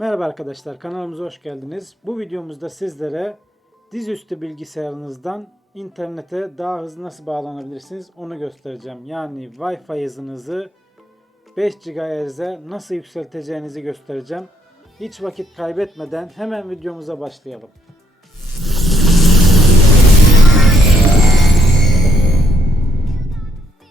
Merhaba arkadaşlar kanalımıza hoş geldiniz. Bu videomuzda sizlere dizüstü bilgisayarınızdan internete daha hızlı nasıl bağlanabilirsiniz onu göstereceğim. Yani Wi-Fi hızınızı 5 GHz'e nasıl yükselteceğinizi göstereceğim. Hiç vakit kaybetmeden hemen videomuza başlayalım.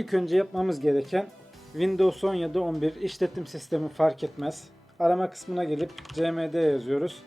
İlk önce yapmamız gereken Windows 10 ya da 11 işletim sistemi fark etmez. Arama kısmına gelip cmd yazıyoruz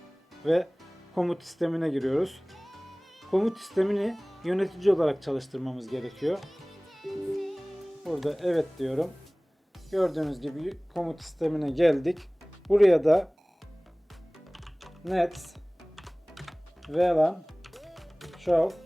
ve komut sistemine giriyoruz. Komut sistemini yönetici olarak çalıştırmamız gerekiyor. Burada evet diyorum. Gördüğünüz gibi komut sistemine geldik. Buraya da net VLAN show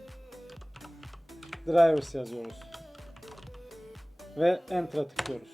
drivers yazıyoruz ve Enter'a tıklıyoruz.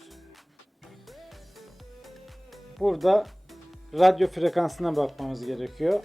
Burada radyo frekansına bakmamız gerekiyor.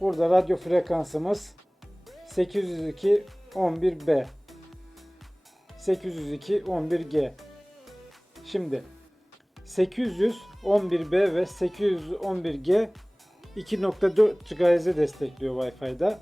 Burada radyo frekansımız 802 11B 802 11G Şimdi 811B ve 811G 2.4 GHz'i destekliyor Wi-Fi'da.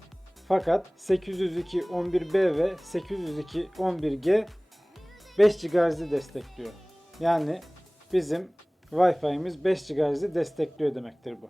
Fakat 802 11B ve 802 11G 5 GHz'i destekliyor. Yani bizim Wi-Fi'miz 5 GHz'i destekliyor demektir bu.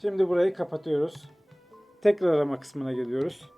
Şimdi burayı kapatıyoruz. Tekrar arama kısmına geliyoruz.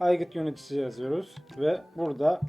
Aygıt yöneticisi yazıyoruz ve burada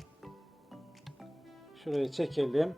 şurayı çekelim.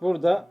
Burada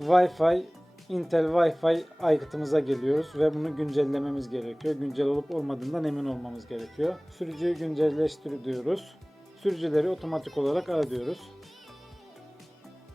Wi-Fi Intel Wi-Fi aygıtımıza geliyoruz ve bunu güncellememiz gerekiyor. Güncel olup olmadığından emin olmamız gerekiyor. Sürücüyü güncelleştir diyoruz. Sürücüleri otomatik olarak ara diyoruz.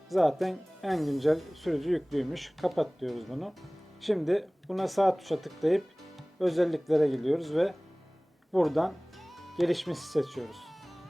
Zaten en güncel sürücü yüklüymüş. Kapat diyoruz bunu. Şimdi buna sağ tuşa tıklayıp özelliklere geliyoruz ve buradan gelişmesi seçiyoruz.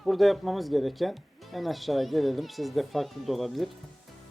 Burada yapmamız gereken en aşağıya gelelim. Sizde farklı da olabilir.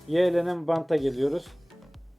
Yeğlenen banta geliyoruz.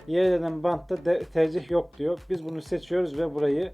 Yeğlenen bantta de tercih yok diyor. Biz bunu seçiyoruz ve burayı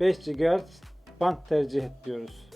5 GHz bant tercih et diyoruz.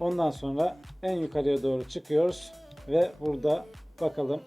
Ondan sonra en yukarıya doğru çıkıyoruz ve burada bakalım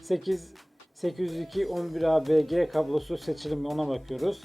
8 802 11ABG kablosu seçili mi ona bakıyoruz.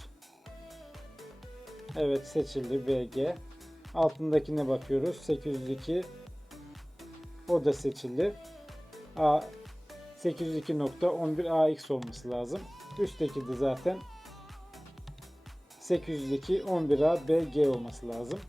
Evet seçildi BG. Altındakine bakıyoruz. 802 o da seçildi. A 802.11ax olması lazım. Üstteki de zaten 802 11a bg olması lazım.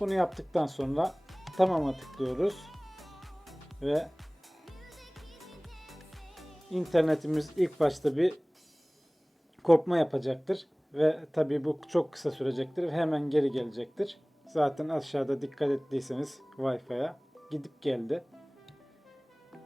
Bunu yaptıktan sonra tamama tıklıyoruz ve internetimiz ilk başta bir kopma yapacaktır ve tabii bu çok kısa sürecektir hemen geri gelecektir. Zaten aşağıda dikkat ettiyseniz Wi-Fi'ye gidip geldi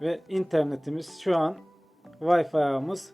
ve internetimiz şu an Wi-Fi ağımız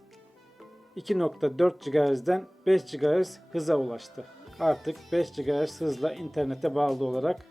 2.4 GHz'den 5 GHz hıza ulaştı. Artık 5 GHz hızla internete bağlı olarak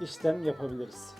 işlem yapabiliriz.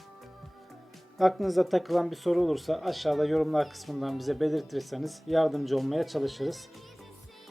Aklınıza takılan bir soru olursa aşağıda yorumlar kısmından bize belirtirseniz yardımcı olmaya çalışırız.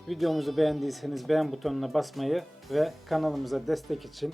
Videomuzu beğendiyseniz beğen butonuna basmayı ve kanalımıza destek için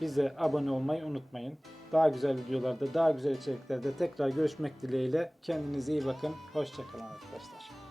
bize abone olmayı unutmayın. Daha güzel videolarda, daha güzel içeriklerde tekrar görüşmek dileğiyle. Kendinize iyi bakın. Hoşçakalın arkadaşlar.